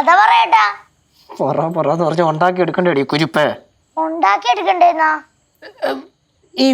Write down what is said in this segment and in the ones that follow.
കഥ പറയട്ടാ. പറ പറ എന്ന് പറഞ്ഞ ഉണ്ടാക്കി എടുക്കണ്ടേടി കുരിപ്പേ. ഉണ്ടാക്കി എടുക്കണ്ടേന്നാ? ഈ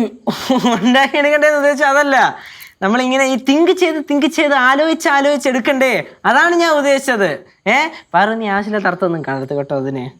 ഉണ്ടാക്കി എടുക്കണ്ടേന്ന് ഉദ്ദേശിച്ച അതല്ല. നമ്മളിങ്ങനെ ഈ തിങ്ക് ചെയ്ത് തിങ്ക് ചെയ്ത് ആലോചിച്ച് ആലോചിച്ച് എടുക്കണ്ടേ. അതാണ് ഞാൻ ഉദ്ദേശിച്ചത്. ഏ? പറ നീ ആശില തർത്തൊന്നും കാണരുത് കേട്ടോ അതിനെ.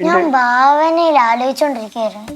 ഞാൻ ഭാവനയിൽ ആലോചിച്ചോണ്ടിരിക്കുകയായിരുന്നു.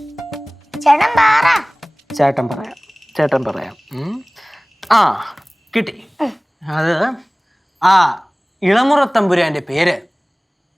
ചേട്ടൻ പാറ. ചേട്ടൻ പറയാം. ചേട്ടൻ പറയാം. ഉം. ആ കിട്ടി. അത് ആ ഇളമുറത്തമ്പുരാന്റെ പേര്.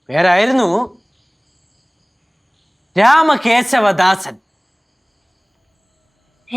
പേരായിരുന്നു രാമകേശവദാസൻ.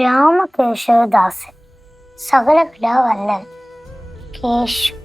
രാമകേശവദാസൻ. സകല കലാവല്ലൻ കേശു.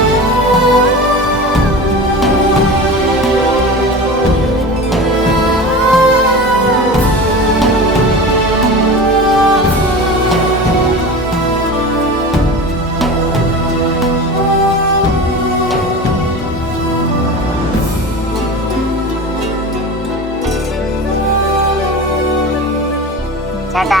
ചേട്ടാ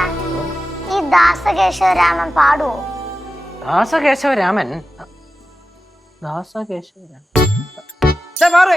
ഈ ദാസകേശവരാമൻ പാടുവോ? ദാസകേശവരാമൻ? ദാസകേശവരാമൻ? ഛെ, മാറ്.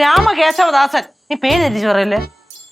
രാമകേശവദാസൻ. നീ പേര് തിരിച്ചു പറയല്ലേ?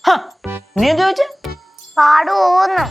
ഹ, നീ എന്ത് ചോദിച്ചു? പാടുവോന്ന്.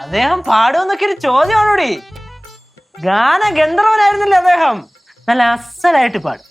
അദ്ദേഹം പാടുമെന്നൊക്കെ ഒരു ചോദ്യമാണോടി? ഗാന ഗന്ധർവനായിരുന്നില്ലേ അദ്ദേഹം? നല്ല അസലായിട്ട് പാടും.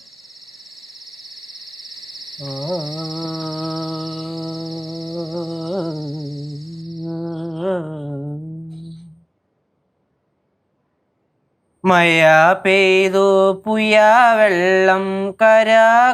മയ പെയ്തു പുയാവെള്ളം വെള്ളം കര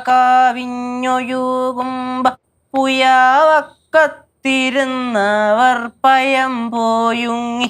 കാവിഞ്ഞൊഴുകുമ്പ പുയാവക്കത്തിരുന്നവർ പയം പോയുങ്ങി.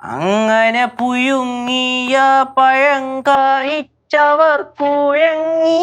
അങ്ങനെ പുയുങ്ങിയ പഴം കായിച്ചവർ കുഴങ്ങി.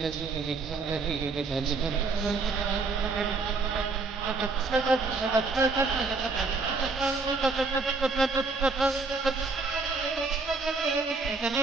അയ്യേ ഇങ്ങനെ